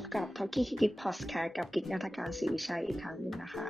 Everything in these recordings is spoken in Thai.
บกับ Talkie ที่กิ๊กพอสแคร์กับกิ๊กนาฏการศรีวิชัยอีกครั้งหนึ่งนะคะ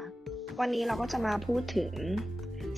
วันนี้เราก็จะมาพูดถึง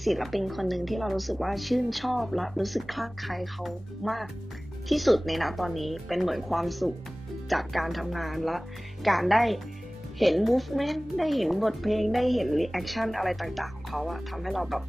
ศิลปินคนหนึ่งที่เรารู้สึกว่าชื่นชอบและรู้สึกคลั่งไคล้เขามากที่สุดในณตอนนี้เป็นเหมือนความสุขจากการทำงานและการได้เห็น movement ได้เห็นบทเพลงได้เห็น reaction อะไรต่างๆ ของเขาอะทำให้เราแบบ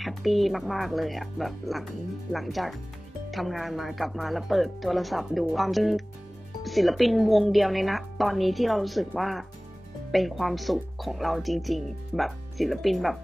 แฮปปี้มากๆเลยอะแบบหลังหลังจากทำงานมากลับมาแล้วเปิดโทรศัพท์ดูความ ศิลปินวงเดียวในนะ ตอนนี้ที่เรารู้สึกว่าเป็นความสุขของเราจริง ๆ แบบศิลปินแบบ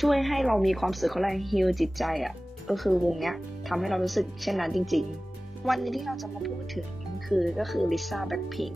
ช่วยให้เรามีความสุขเขาเลยฮิลจิตใจอะก็คือวงเนี้ยทำให้เรารู้สึกเช่นนั้นจริง ๆ วันนี้ที่เราจะมาพูดถึงคือก็คือลิซ่าแบ็คพิง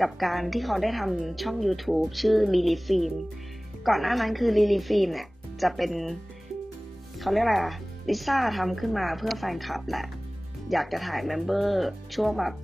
กับการที่เขาได้ทำช่อง YouTube ชื่อ Lily Film ก่อนหน้านั้นคือ Lily Film เนี่ยจะเป็นเขาเรียกอะไรอะลิซ่าทำขึ้นมาเพื่อแฟนคลับแหละ อยากจะถ่าย member ช่วงแบบ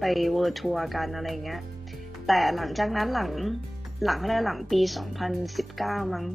ไป world tour กันอะไรเงี้ย แต่หลังจากนั้นหลังหลังอะไรหลังปี 2019 มั้ง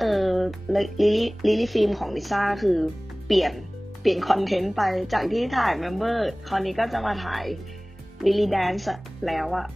เออลิลี่ Lili's Film ของลิซ่าคือเปลี่ยนเปลี่ยน content ไปจากที่ถ่าย member คราวนี้ก็จะมาถ่ายลิลี่ dance แล้วอะ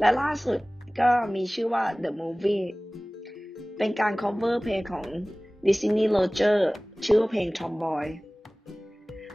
และล่าสุดก็มีชื่อว่า The Movie เป็นการ cover เพลงของ Destiny Rogers ชื่อเพลง Tomboy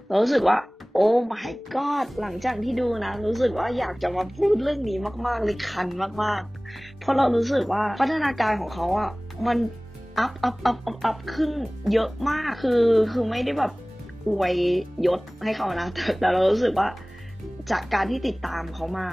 เรารู้สึกว่า oh my god หลังจากที่ดูนะ รู้สึกว่าอยากจะมาพูดเรื่องนี้มากๆเลยคันมากๆ เพราะเรารู้สึกว่าพัฒนาการของเขาอะมัน up up up up up ขึ้นเยอะมากคือคือไม่ได้แบบอวยยศให้เขานะแต่เรารู้สึกว่าจากการที่ติดตามเขามา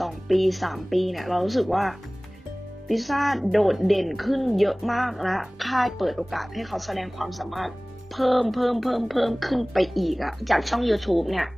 สองปีสามปีเนี่ย เรารู้สึกว่าลิซ่าโดดเด่นขึ้นเยอะมากและค่ายเปิดโอกาสให้เขาแสดงความสามารถ เพิ่มเพิ่มเพิ่มเพิ่มขึ้นไปอีกอะจากช่อง YouTube เนี่ย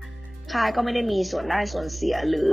ค่ายก็ไม่ได้มีส่วนได้ส่วนเสียหรือ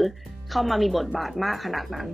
เข้ามามีบทบาทมากขนาดนั้น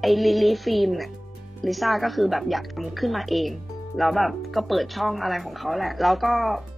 ไอ้ Lili's Film เนี่ยลิซ่าก็คือแบบอยากทำขึ้นมาเองแล้วแบบก็เปิดช่องอะไรของเขาแหละ แล้วก็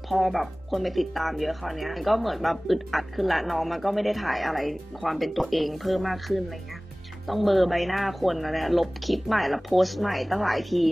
พอแบบคนไปติดตามเยอะคราวนี้ก็เหมือนแบบอึดอัดขึ้นละน้องมันก็ไม่ได้ถ่ายอะไรความเป็นตัวเองเพิ่มมากขึ้นอะไรเงี้ย ต้องเบลอใบหน้าคนอะไรลบคลิปใหม่แล้วโพสต์ใหม่ตั้งหลายที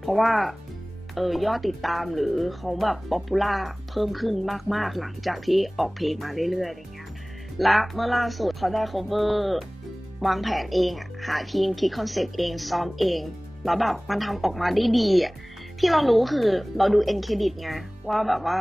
เพราะว่า เออยอดติดตามหรือเขาแบบ popular เพิ่มขึ้นมาก ๆ หลังจากที่ออกเพลงมาเรื่อยๆอะไรเงี้ยและเมื่อล่าสุดเขาได้ cover วางแผนเองอะหาทีมคิด concept เองซ้อมเองแล้วแบบมันทำออกมาได้ดีอะที่เรารู้คือเราดู end credit ไงว่าแบบว่า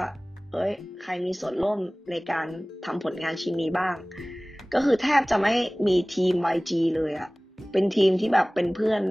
เอ้ย ใครมีส่วนร่วมในการทำผลงานชิ้นนี้บ้าง ก็คือแทบจะไม่มีทีม YG เลยอะเป็นทีมที่แบบเป็นเพื่อน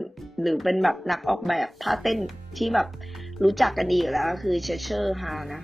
หรือเป็นแบบนักออกแบบท่าเต้นที่แบบ รู้จักกันดีอยู่แล้วคือ Cheshir Ha นะ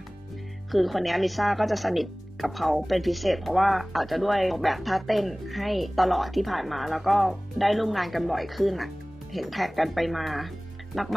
คือคนนี้ลิซ่าก็จะสนิทกับเขาเป็นพิเศษ เพราะว่าอาจจะด้วยออกแบบท่าเต้นให้ตลอดที่ผ่านมา แล้วก็ได้ร่วมงานกันบ่อยขึ้นอะเห็นแท็กกันไปมา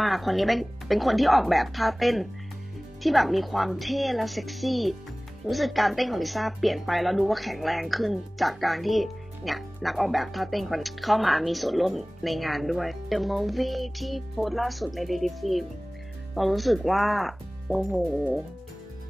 มากๆ คนนี้เป็นเป็นคนที่ออกแบบท่าเต้น ที่แบบมีความเท่และเซ็กซี่รู้สึกการเต้นของลิซ่าเปลี่ยนไปแล้วดูว่าแข็งแรงขึ้นจากการที่เนี่ยนักออกแบบท่าเต้นคนเข้ามามีส่วนร่วมในงานด้วย The Movie ที่โพสต์ล่าสุดใน Daily Film เรารู้สึกว่า โอ้โห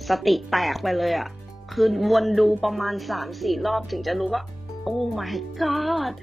สติแตกไปเลยอะคือวนดูประมาณสามสี่รอบถึงจะรู้ว่า โอ้ my god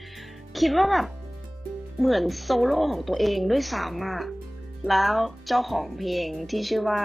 คิดว่าแบบเหมือนโซโล่ของตัวเองด้วยซ้ำอะแล้วเจ้าของเพลงที่ชื่อว่า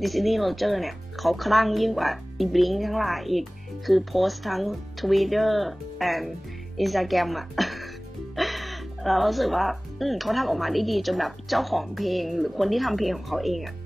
Disney Roger เนี่ย เขาคลั่งยิ่งกว่าอีบลิงทั้งหลายอีก คือโพสต์ทั้ง Twitter and Instagram อะ เรารู้สึกว่า อืมเขาทำออกมาได้ดีจนแบบเจ้าของเพลง หรือคนที่ทำเพลงของเขาเองอะ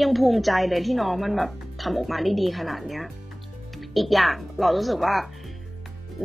ยังภูมิใจเลยที่น้องมันแบบทำออกมาได้ดีขนาดเนี้ย อีกอย่างเรารู้สึกว่า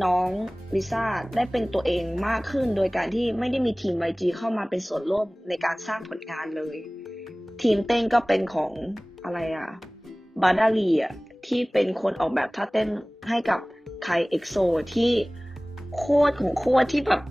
น้องลิซ่าได้เป็นตัวเองมากขึ้น โดยการที่ไม่ได้มีทีม YG เข้ามาเป็นส่วนร่วมในการสร้างผลงานเลย ทีมเต้นก็เป็นของอะไรอะบาดาลีอะที่เป็นคนออกแบบท่าเต้นให้กับไคเอ็กโซที่โคตรของโคตรที่แบบ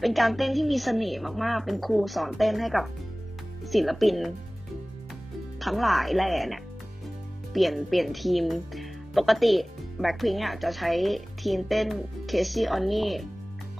เป็นการเต้นที่มีเสน่ห์มากๆ เป็นครูสอนเต้นให้กับศิลปิน ทั้งหลายแหล่เนี่ย เปลี่ยนเปลี่ยนทีม ปกติแบ็คพิงอะจะใช้ทีมเต้น Crazy ออนนี่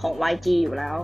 ของ YG อยู่แล้ว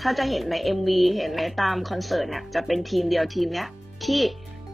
ถ้าจะเห็นใน MV เห็นในตามคอนเสิร์ตเนี่ย จะเป็นทีมเดียวทีมเนี้ยที่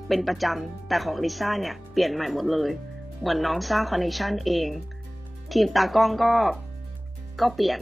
เป็นประจำแต่ของลิซ่าเนี่ย เปลี่ยนใหม่หมดเลย เหมือนน้องสร้าง connection เอง ทีมตากล้องก็ก็เปลี่ยน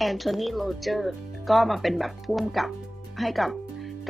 แอนโทนีโรเจอร์ก็มาเป็นแบบพ่วงกับให้กับ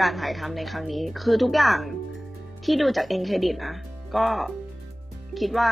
การถ่ายทำในครั้งนี้ คือทุกอย่างที่ดูจาก end credit นะ ก็คิดว่า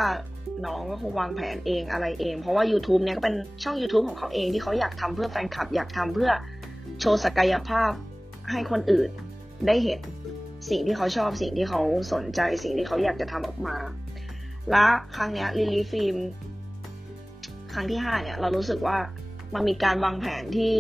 น้องก็คงวางแผนเองอะไรเอง เพราะว่า YouTube เนี่ยก็เป็นช่อง YouTube ของเขาเองที่เขาอยากทำเพื่อแฟนคลับ อยากทำเพื่อโชว์ศักยภาพให้คนอื่นได้เห็นสิ่งที่เขาชอบสิ่งที่เขาสนใจสิ่งที่เขาอยากจะทำออกมา และครั้งเนี้ย Lili's Filmครั้งที่ห้าเนี่ย เรารู้สึกว่า มันมีการวางแผนที่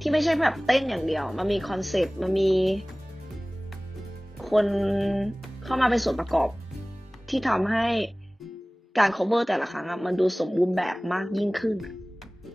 ที่ไม่ใช่แบบเต้นอย่างเดียว มันมีคอนเซปต์มันมี คนเข้ามาเป็นส่วนประกอบ ที่ทำให้การ cover แต่ละครั้งอะมันดูสมบูรณ์แบบมากยิ่งขึ้น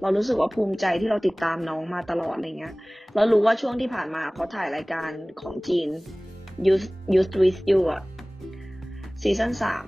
เรารู้สึกว่าภูมิใจที่เราติดตามน้องมาตลอดอะไรเงี้ยเรารู้ว่าช่วงที่ผ่านมาเขาถ่ายรายการของจีน Youth Youth with You อะซีซั่นสาม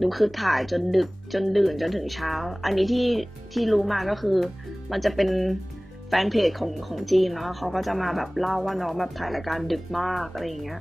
ดูคือถ่ายจนดึกจนดื่นจนถึงเช้า อันนี้ที่ที่รู้มาก็คือ มันจะเป็นแฟนเพจของของจีนเนาะเขาก็จะมาแบบเล่าว่าน้องแบบถ่ายรายการดึกมากอะไรอย่างเงี้ย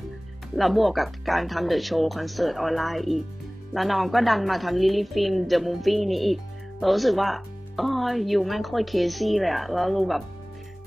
แล้วบวกกับการทำ The Show คอนเสิร์ตออนไลน์อีก แล้วน้องก็ดันมาทำ Lili Film The Movie นี้อีก เรารู้สึกว่าอ๋อ you แม่งโคตร crazy เลยอะแล้วรู้แบบ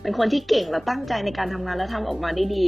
เป็นคนที่เก่งแล้วตั้งใจในการทำงานแล้วทำออกมาได้ดี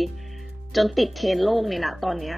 จนติดเทรนโลกในนะตอนเนี้ย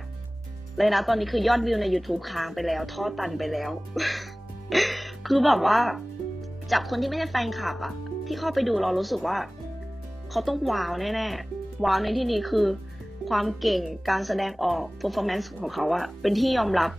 เลยนะตอนนี้คือยอดวิวใน YouTube ค้างไปแล้ว ท่อตันไปแล้ว คือแบบว่า จากคนที่ไม่ใช่แฟนคลับอะที่เข้าไปดูเรารู้สึกว่า เขาต้องว้าวแน่ๆ ว้าวในที่นี้คือ ความเก่งการแสดงออก performance ของเขาอะเป็นที่ยอมรับ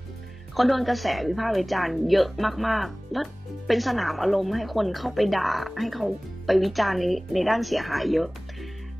เขาโดนกระแสวิพากษ์วิจารณ์เยอะมากๆ แล้วเป็นสนามอารมณ์ให้คนเข้าไปด่า ให้เขาไปวิจารณ์ในในด้านเสียหายเยอะ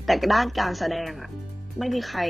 แต่ด้านการแสดงอะไม่มีใคร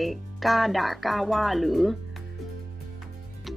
กล้าด่ากล้าว่าหรือ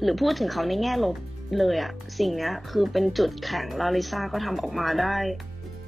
หรือพูดถึงเขาในแง่ลบเลยอะสิ่งนี้คือเป็นจุดแข็งลาลิซ่าก็ทำออกมาได้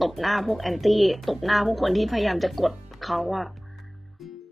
ตบหน้าพวกแอนตี้ตบหน้าพวกคนที่พยายามจะกดเขาอะ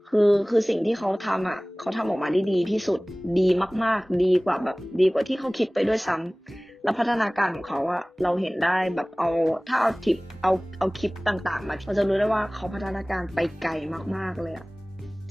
คือคือสิ่งที่เขาทำอะเขาทำออกมาได้ดีที่สุดดีมาก ๆ ดีกว่าแบบดีกว่าที่เขาคิดไปด้วยซ้ำแล้วพัฒนาการของเขาอะเราเห็นได้แบบเอาถ้าเอาทิปเอาเอาคลิปต่าง ๆ มาเราจะรู้ได้ว่าเขาพัฒนาการไปไกลมาก ๆเลยอะ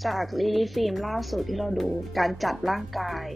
จากลิลี่ฟิล์มล่าสุดที่เราดูการจัดร่างกาย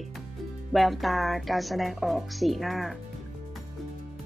แววตาการแสดงออกสีหน้า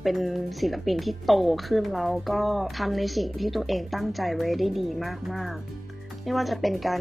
เป็นศิลปินที่โตขึ้นแล้วก็ทำในสิ่งที่ตัวเองตั้งใจไว้ได้ดีมากๆ ไม่ว่าจะเป็นการ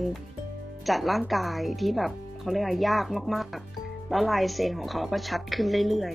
จัดร่างกายที่แบบเขาเรียกว่ายากมากๆ แล้วลายเซ็นของเขาก็ชัดขึ้นเรื่อย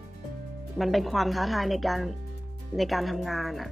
ๆ มันเป็นความท้าทายในการในการทำงานอะ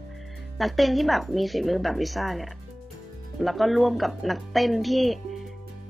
นักเต้นที่แบบมีฝีมือแบบลิซ่าเนี่ย แล้วก็ร่วมกับนักเต้นที่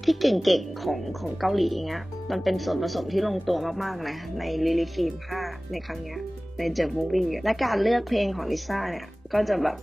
ที่เก่งๆของของเกาหลีอย่างเงี้ย มันเป็นส่วนผสมที่ลงตัวมากๆนะ ใน Lili Film 5ในครั้งเนี้ย ในเจอมูวี่และการเลือกเพลงของลิซ่าเนี่ย ก็จะแบบ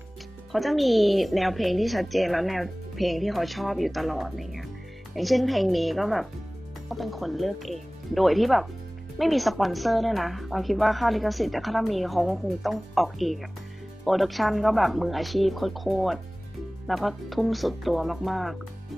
เขาจะมีแนวเพลงที่ชัดเจนแล้วแนวเพลงที่เขาชอบอยู่ตลอดอะไรเงี้ย อย่างเช่นเพลงนี้ก็แบบก็เป็นคนเลือกเอง โดยที่แบบไม่มีสปอนเซอร์ด้วยนะเราคิดว่าค่าลิขสิทธิ์แต่ถ้ามีเขาก็คงต้องออกเองอะ production ก็แบบมืออาชีพโคตรแล้วก็ทุ่มสุดตัวมากๆ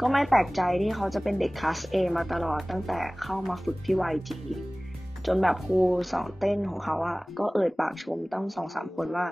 ก็ไม่แปลกใจที่เขาจะเป็นเด็ก class A มาตลอดตั้งแต่เข้ามาฝึกที่ YG จนแบบครูสอนเต้นของเขาอะก็เอ่ยปากชมต้องสองสามคนว่า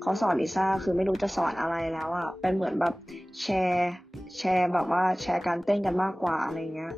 เขาสอนลิซ่าคือไม่รู้จะสอนอะไรแล้วอะเป็นเหมือนแบบแชร์แชร์แบบว่าแชร์การเต้นกันมากกว่าอะไรเงี้ย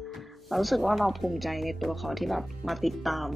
เรารู้สึกว่าเราภูมิใจในตัวเขาที่แบบมาติดตาม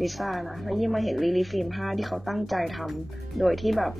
ลิซ่านะแล้วยิ่งมาเห็น Lili Film ห้าที่เขาตั้งใจทำโดยที่แบบ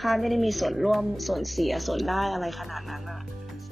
ค่ายไม่ได้มีส่วนร่วมส่วนเสียส่วนได้อะไรขนาดนั้นอะ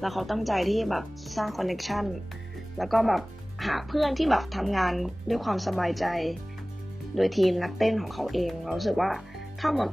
แล้วเขาตั้งใจที่แบบสร้าง connection แล้วก็แบบหาเพื่อนที่แบบทำงานด้วยความสบายใจ โดยทีมนักเต้นของเขาเอง เราสึกว่าถ้าหมด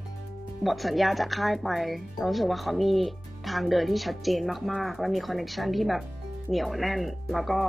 หมดสัญญาจากค่ายไป เราสึกว่าเขามีทางเดินที่ชัดเจนมากๆ และมีคอนเนคชันที่แบบเหนียวแน่น แล้วก็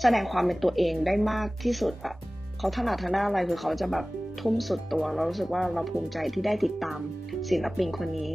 แสดงความเป็นตัวเองได้มากที่สุดอะเขาถนัดทางด้านอะไรคือเขาจะแบบทุ่มสุดตัว เรารู้สึกว่าเราภูมิใจที่ได้ติดตามศิลปินคนนี้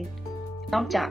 นอกจาก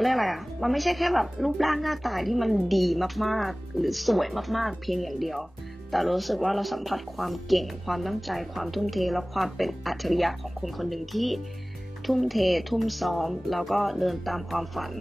เขาเรียกอะไรอะมันไม่ใช่แค่แบบรูปร่างหน้าตาที่มันดีมากๆ หรือสวยมากๆ เพียงอย่างเดียว แต่รู้สึกว่าเราสัมผัสความเก่ง ความตั้งใจ ความทุ่มเท และความเป็นอัจฉริยะของคนคนหนึ่งที่ทุ่มเท ทุ่มซ้อม แล้วก็เดินตามความฝัน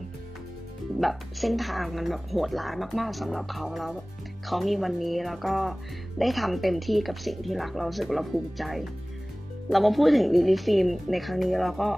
แบบเส้นทางมันแบบโหดร้ายมากๆสำหรับเขาแล้วเขามีวันนี้แล้วก็ได้ทำเต็มที่กับสิ่งที่รักเราสึกเราภูมิใจ เรามาพูดถึงลิลี่ฟิล์มในครั้งนี้เราก็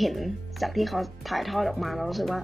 เห็น จากที่เขาถ่ายทอดออกมาเรารู้สึกว่า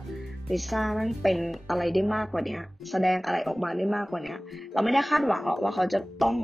ลิซ่ามันเป็นอะไรได้มากกว่านี้แสดงอะไรออกมาได้มากกว่านี้เราไม่ได้คาดหวังหรอกว่าเขาจะต้อง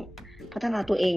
พัฒนาตัวเอง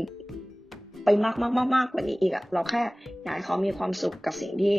ไปมากมากมากมากกว่านี้อีกอะเราแค่อยากให้เขามีความสุขกับสิ่งที่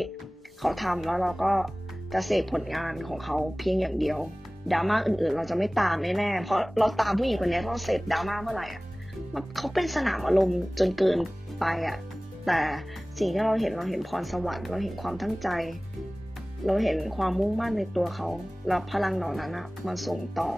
เขาทำแล้วเราก็จะเสพผลงานของเขาเพียงอย่างเดียวดราม่าอื่นๆ เราจะไม่ตามแน่ๆเพราะเราตามผู้หญิงคนนี้เราเสพดราม่าเมื่อไหร่อะเขาเป็นสนามอารมณ์จนเกินไปอะ แต่สิ่งที่เราเห็นเราเห็นพรสวรรค์เราเห็นความตั้งใจ เราเห็นความมุ่งมั่นในตัวเขาแล้วพลังเหล่านั้นอะมาส่งต่อ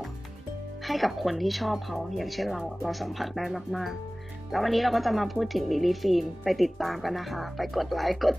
ให้กับคนที่ชอบเขาอย่างเช่นเราเราสัมผัสได้มากๆ แล้ววันนี้เราก็จะมาพูดถึง Lili Film ไปติดตามกันนะคะ ไปกดไลค์กด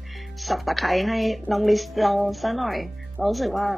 สับตะไคร้ให้น้องลิซเราซะหน่อย เรารู้สึกว่า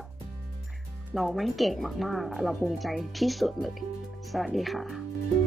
น้องมันเก่งมากๆ เราภูมิใจที่สุดเลย สวัสดีค่ะ